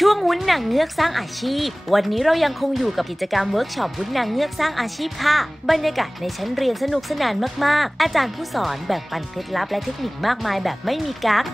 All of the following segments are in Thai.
ช่วงวุ้นนางเงือกสร้างอาชีพ วันนี้เรายังคงอยู่กับกิจกรรมเวิร์กช็อปวุ้นนางเงือกสร้างอาชีพค่ะ บรรยากาศในชั้นเรียนสนุกสนานมากๆ อาจารย์ผู้สอนแบ่งปันเคล็ดลับและเทคนิคมากมายแบบไม่มีกั๊ก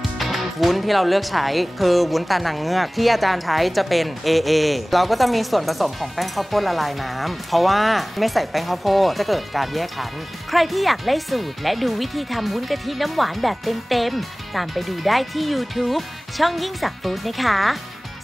วุ้นที่เราเลือกใช้คือวุ้นตรานางเงือกที่อาจารย์ใช้จะเป็น AA เราก็จะมีส่วนผสมของแป้งข้าวโพดละลายน้ำเพราะว่าไม่ใส่แป้งข้าวโพดจะเกิดการแยกชั้น ใครที่อยากได้สูตร และดูวิธีทำวุ้นกะทิน้ำหวานแบบเต็มๆตามไปดูได้ที่ YouTube ช่องยิ่งศักดิ์ฟู้ดนะคะ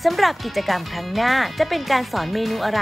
สำหรับกิจกรรมครั้งหน้าจะเป็นการสอนเมนูอะไร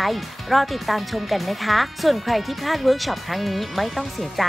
รอติดตามชมกันนะคะ ส่วนใครที่พลาดเวิร์กช็อปครั้งนี้ไม่ต้องเสียใจ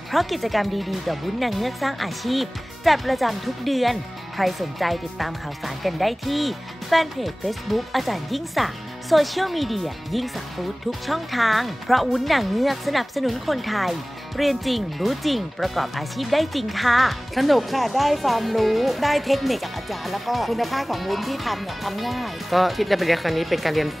เพราะกิจกรรมดีๆ กับวุ้นนางเงือกสร้างอาชีพ จัดประจำทุกเดือน ใครสนใจติดตามข่าวสารกันได้ที่แฟนเพจ Facebook อาจารย์ยิ่งศักดิ์โซเชียลมีเดียยิ่งศักดิ์ฟู้ดทุกช่องทาง เพราะวุ้นนางเงือกสนับสนุนคนไทย เรียนจริง รู้จริง ประกอบอาชีพได้จริงค่ะ สนุกค่ะ ได้ความรู้ได้เทคนิคจากอาจารย์ แล้วก็คุณภาพของวุ้นที่ทำเนี่ยทำง่าย ก็ที่ได้ไปเรียนครั้งนี้เป็นการเรียนฟ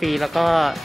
รีแล้วก็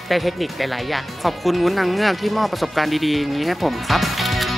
ได้เทคนิคหลาย ๆ อย่าง ขอบคุณวุ้นนางเงือกที่มอบประสบการณ์ดี ๆ อย่างนี้ให้ผมครับวุ้น